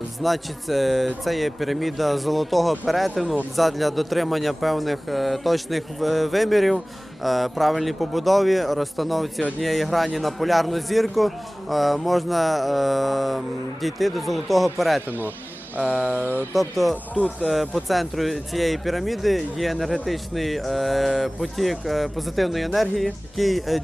Значить, це, це є піраміда золотого перетину задля дотримання певних е, точних вимірів, е, правильній побудові, розстановці однієї грані на полярну зірку е, можна е, дійти до золотого перетину. Е, Тобто тут е, по центру цієї піраміди є енергетичний е, потік позитивної енергії, який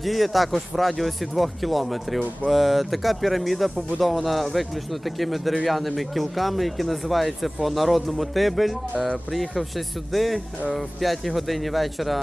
діє також в радіусі 2 кілометрів. Така піраміда побудована виключно такими дерев'яними кілками, які називаються по народному тибель. Приїхавши сюди в 5 годині вечора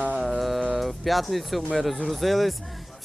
в п'ятницю, ми розгрузились.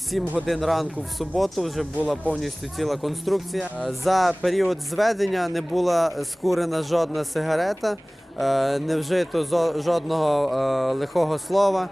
В 7 годин ранку в суботу вже була повністю ціла конструкція. Е, За період зведення не була скурена жодна сигарета, е, не вжито жодного е, лихого слова.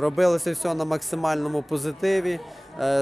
Робилося все на максимальному позитиві,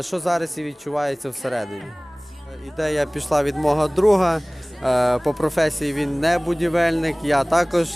що зараз і відчувається всередині. Ідея пішла від мого друга. По професії він не будівельник, я також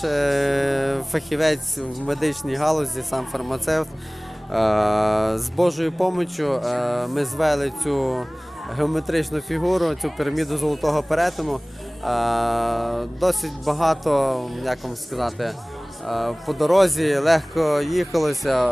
фахівець в медичній галузі, сам фармацевт. Е, З Божою помочю е, ми звели цю геометричну фігуру, цю піраміду золотого перетину. Е, Досить багато, як вам сказати, по дорозі легко їхалося.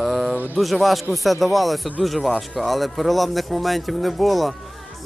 Дуже важко все давалося, дуже важко, але переломних моментів не було.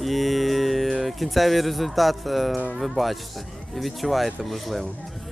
І кінцевий результат е, ви бачите і відчуваєте, можливо.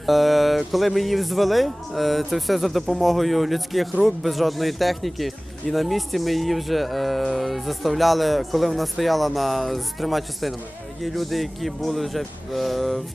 Е, Коли ми її звели, е, це все за допомогою людських рук, без жодної техніки. І на місці ми її вже заставляли, коли вона стояла на, з трьома частинами. Є люди, які були вже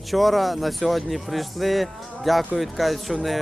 вчора, на сьогодні прийшли, дякують, кажуть, що вони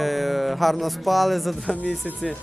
гарно спали за два місяці.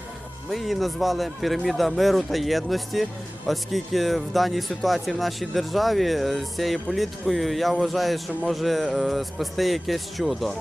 Ми її назвали піраміда миру та єдності, оскільки в даній ситуації в нашій державі е, з цією політикою я вважаю, що може е, спасти якесь чудо.